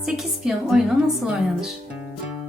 8 piyon oyunu nasıl oynanır?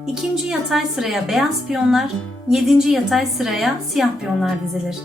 İkinci yatay sıraya beyaz piyonlar, yedinci yatay sıraya siyah piyonlar dizilir.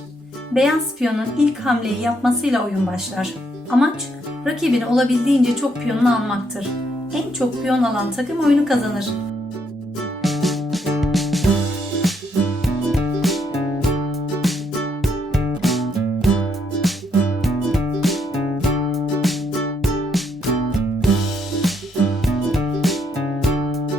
Beyaz piyonun ilk hamleyi yapmasıyla oyun başlar. Amaç rakibin olabildiğince çok piyonunu almaktır. En çok piyon alan takım oyunu kazanır.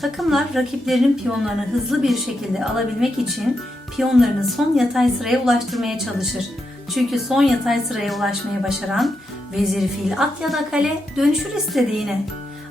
Takımlar rakiplerinin piyonlarını hızlı bir şekilde alabilmek için piyonlarını son yatay sıraya ulaştırmaya çalışır. Çünkü son yatay sıraya ulaşmayı başaran vezir fil at ya da kale dönüşür istediğine.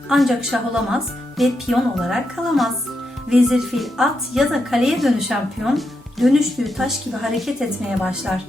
Ancak şah olamaz ve piyon olarak kalamaz. Vezir fil at ya da kaleye dönüşen piyon dönüştüğü taş gibi hareket etmeye başlar.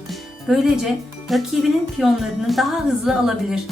Böylece rakibinin piyonlarını daha hızlı alabilir.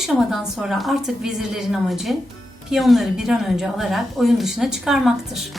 Aşamadan sonra artık vezirlerin amacı piyonları bir an önce alarak oyun dışına çıkarmaktır.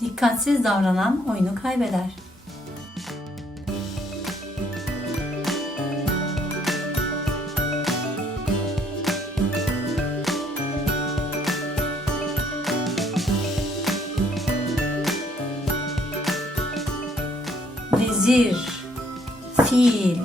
Dikkatsiz davranan oyunu kaybeder. Vezir, fil,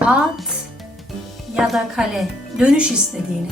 at ya da kale dönüş istediğini.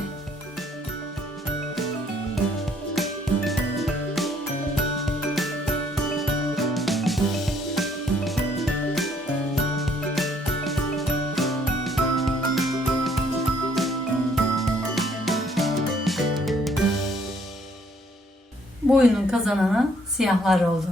Bu oyunun kazananı siyahlar oldu.